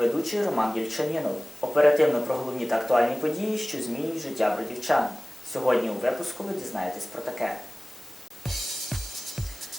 ведучий Роман Єльчанінов. Оперативно про головні та актуальні події, що змінюють життя бродівчан. Сьогодні у випуску ви дізнаєтесь про таке.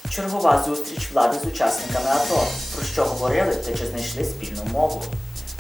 Чергова зустріч влади з учасниками АТО. Про що говорили та чи знайшли спільну мову.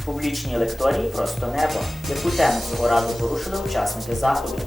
Публічні лекторії просто небо. Яку тему цього разу порушили учасники заходу.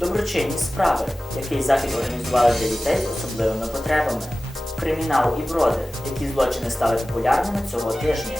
Доброчинні справи, який захід організували для дітей з особливими потребами. Кримінал і броди, які злочини стали популярними цього тижня.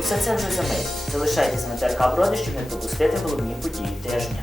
Усе це вже за мить. Залишайтеся на ТРК Броди, щоб не пропустити головні події тижня.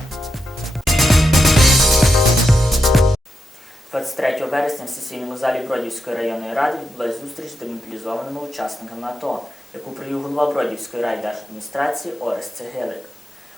23 вересня в сесійному залі Бродівської районної ради відбулася зустріч з демобілізованими учасниками АТО, яку провів голова Бродівської райдержадміністрації Орес Цегилик.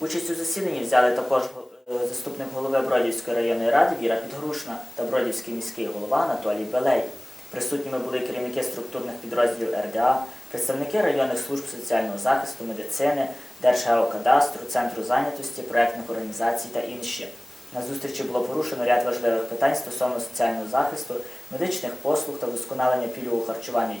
Участь у засіданні взяли також е, заступник голови Бродівської районної ради Віра Підгрушна та Бродівський міський голова Анатолій Белей. Присутніми були керівники структурних підрозділів РДА, представники районних служб соціального захисту, медицини, Держгеокадастру, Центру зайнятості, проектних організацій та інші. На зустрічі було порушено ряд важливих питань стосовно соціального захисту, медичних послуг та вдосконалення пільгового харчування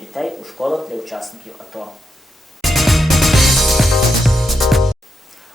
дітей у школах для учасників АТО.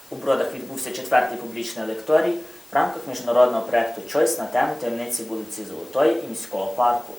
У Бродах відбувся четвертий публічний лекторій в рамках міжнародного проєкту Choice на тему таємниці вулиці Золотої і міського парку.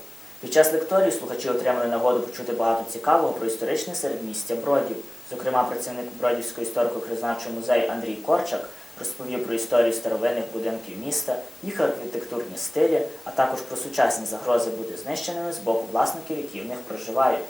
Під час лекторії слухачі отримали нагоду почути багато цікавого про історичне середмістя Бродів. Зокрема, працівник Бродівського історико-кризнавчого музею Андрій Корчак розповів про історію старовинних будинків міста, їх архітектурні стилі, а також про сучасні загрози бути знищеними з боку власників, які в них проживають.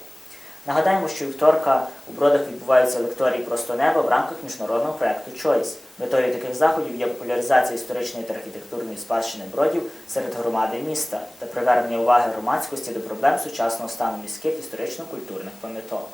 Нагадаємо, що вівторка у Бродах відбуваються лекторії «Просто небо» в рамках міжнародного проєкту Choice. Метою таких заходів є популяризація історичної та архітектурної спадщини бродів серед громади міста та привернення уваги громадськості до проблем сучасного стану міських історично-культурних пам'яток.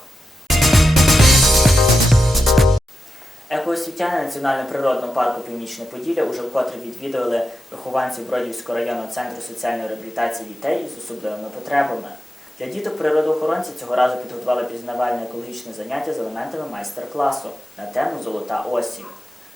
Екоосвітяни Національного природного парку Північне Поділля уже вкотре відвідали вихованців Бродівського районного центру соціальної реабілітації дітей із особливими потребами. Для діток природоохоронці цього разу підготували пізнавальне екологічне заняття з елементами майстер-класу на тему Золота осінь.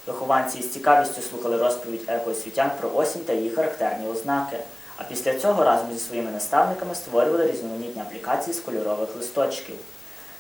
Вихованці із цікавістю слухали розповідь екоосвітян про осінь та її характерні ознаки. А після цього разом зі своїми наставниками створювали різноманітні аплікації з кольорових листочків.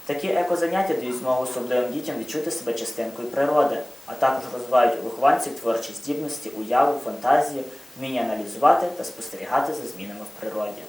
Такі екозаняття дають змогу особливим дітям відчути себе частинкою природи, а також розвивають у вихованців творчі здібності, уяву, фантазії, вміння аналізувати та спостерігати за змінами в природі.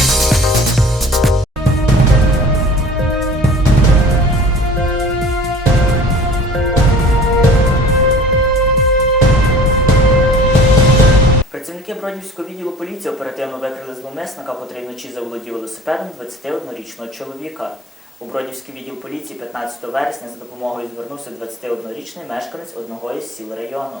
Працівники Бродівського відділу поліції оперативно викрили зловмисника, котрий вночі заволодів велосипедом 21-річного чоловіка. У Бродівський відділ поліції 15 вересня за допомогою звернувся 21-річний мешканець одного із сіл району.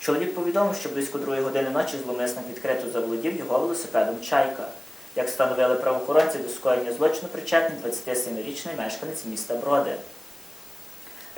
Чоловік повідомив, що близько 2 години ночі зловмисник відкрито заволодів його велосипедом Чайка. Як встановили правоохоронці, до скоєння злочину причетний 27-річний мешканець міста Броди.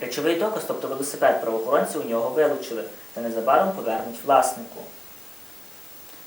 Речовий доказ, тобто велосипед правоохоронці, у нього вилучили та незабаром повернуть власнику.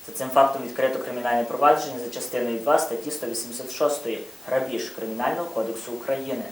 За цим фактом відкрито кримінальне провадження за частиною 2 статті 186 грабіж Кримінального кодексу України.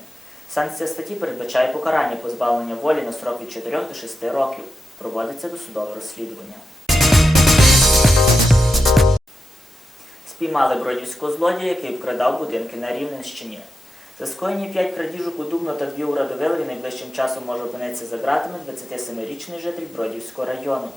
Санкція статті передбачає покарання позбавлення волі на срок від 4 до 6 років. Проводиться досудове розслідування. Спіймали бродівського злодія, який вкрадав будинки на Рівненщині. За скоєні 5 крадіжок у Дубно та дві у Радовилові найближчим часом може опинитися за ґратами 27-річний житель Бродівського району.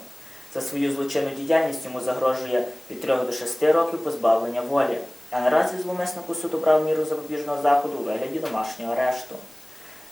За свою злочинну діяльність йому загрожує від 3 до 6 років позбавлення волі. А наразі зловмиснику суд обрав міру запобіжного заходу у вигляді домашнього арешту.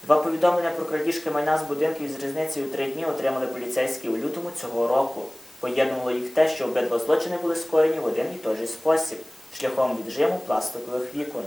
Два повідомлення про крадіжки майна з будинків з різницею у три дні отримали поліцейські у лютому цього року. Поєднувало їх те, що обидва злочини були скоєні в один і той же спосіб шляхом віджиму пластикових вікон.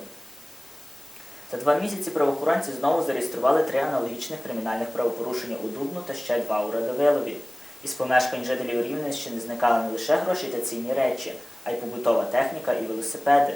За два місяці правоохоронці знову зареєстрували три аналогічних кримінальних правопорушення у Дубну та ще два у Радовилові. Із помешкань жителів Рівненщини зникали не лише гроші та цінні речі, а й побутова техніка і велосипеди.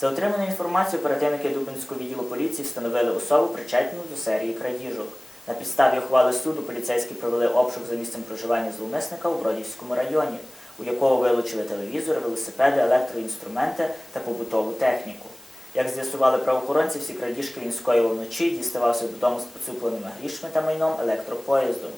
За отриманою інформацією, оперативники Дубинського відділу поліції встановили особу, причетну до серії крадіжок. На підставі ухвали суду поліцейські провели обшук за місцем проживання зловмисника у Бродівському районі, у якого вилучили телевізори, велосипеди, електроінструменти та побутову техніку. Як з'ясували правоохоронці, всі крадіжки він скоював вночі діставався додому з поцупленими грішми та майном електропоїздом.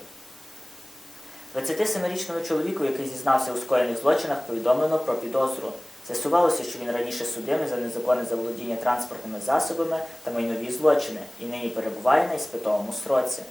27-річному чоловіку, який зізнався у скоєних злочинах, повідомлено про підозру. З'ясувалося, що він раніше судимий за незаконне заволодіння транспортними засобами та майнові злочини і нині перебуває на іспитовому строці.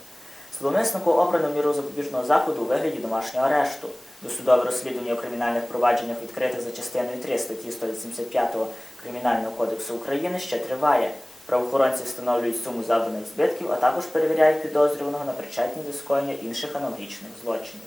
Зловмиснику обрано міру запобіжного заходу у вигляді домашнього арешту. Досудове розслідування у кримінальних провадженнях відкрите за частиною 3 статті 185 Кримінального кодексу України ще триває. Правоохоронці встановлюють суму завданих збитків, а також перевіряють підозрюваного на причетність до скоєння інших аналогічних злочинів.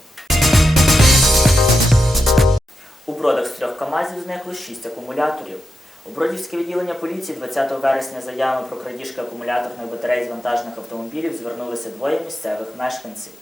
У бродах з трьох КАМАЗів зникло шість акумуляторів. У Бродівське відділення поліції 20 вересня з заявами про крадіжки акумуляторних батарей з вантажних автомобілів звернулися двоє місцевих мешканців.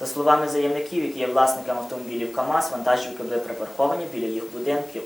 За словами заявників, які є власниками автомобілів КАМАЗ, вантажівки були припарковані біля їх будинків.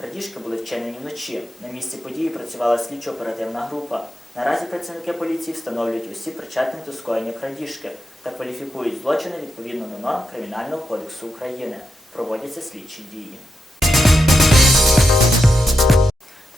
Крадіжки були вчинені вночі. На місці події працювала слідчо-оперативна група. Наразі працівники поліції встановлюють усі причетних до скоєння крадіжки та кваліфікують злочини відповідно до норм Кримінального кодексу України. Проводяться слідчі дії.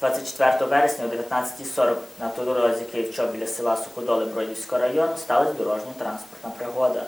24 вересня о 19.40 на автодорозі Київ-Чоп біля села Суходоли Бродівського району сталася дорожньо-транспортна пригода.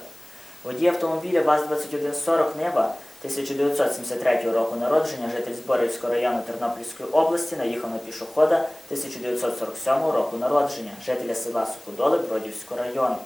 Водій автомобіля ВАЗ-2140 Нива 1973 року народження, житель Зборівського району Тернопільської області, наїхав на пішохода 1947 року народження, жителя села Суходоли Бродівського району.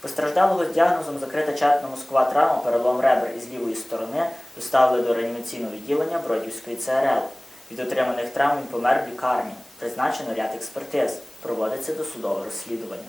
Постраждалого з діагнозом закрита черепно-мозкова травма, перелом ребер із лівої сторони доставили до реанімаційного відділення Бродівської ЦРЛ. Від отриманих травм він помер в лікарні. Призначено ряд експертиз. Проводиться досудове розслідування.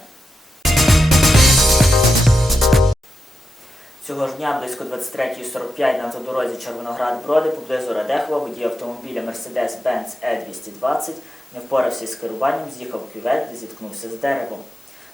Цього ж дня близько 23.45 на автодорозі Червоноград-Броди поблизу Радехова водій автомобіля Mercedes-Benz E220 не впорався із керуванням, з'їхав в кювет, де зіткнувся з деревом.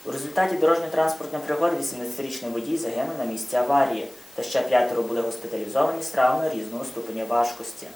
У результаті дорожньо-транспортної пригоди 18-річний водій загинув на місці аварії, та ще п'ятеро були госпіталізовані з травмами різного ступеня важкості.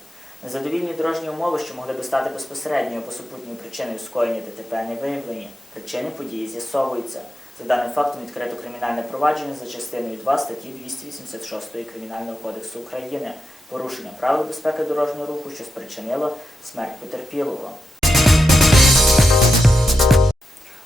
Незадовільні дорожні умови, що могли би стати безпосередньою або супутньою причиною скоєння ДТП, не виявлені. Причини події з'ясовуються. За даним фактом відкрито кримінальне провадження за частиною 2 статті 286 Кримінального кодексу України порушення правил безпеки дорожнього руху, що спричинило смерть потерпілого.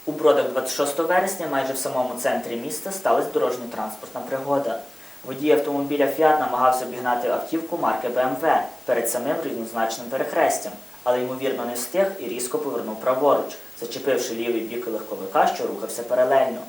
У Бродах 26 вересня, майже в самому центрі міста, сталася дорожньо-транспортна пригода. Водій автомобіля Фіат намагався обігнати автівку марки БМВ перед самим рівнозначним перехрестям, але ймовірно не встиг і різко повернув праворуч, зачепивши лівий бік легковика, що рухався паралельно.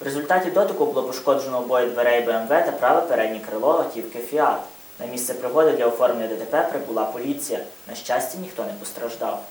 В результаті дотику було пошкоджено обоє дверей БМВ та праве переднє крило автівки Фіат. На місце пригоди для оформлення ДТП прибула поліція. На щастя, ніхто не постраждав.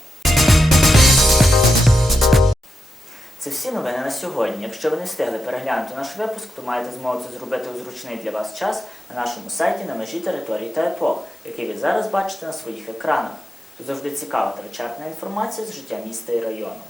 Це всі новини на сьогодні. Якщо ви не встигли переглянути наш випуск, то маєте змогу це зробити у зручний для вас час на нашому сайті на межі територій та епох, який ви зараз бачите на своїх екранах. Тут завжди цікава та вичерпна інформація з життя міста і району.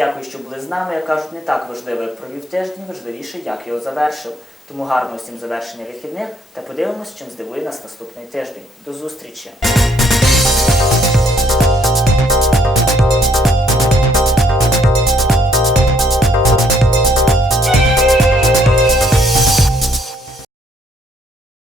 Дякую, що були з нами. Як кажуть, не так важливо, як провів тиждень, важливіше, як його завершив. Тому гарного усім завершення вихідних та подивимось, чим здивує нас наступний тиждень. До зустрічі!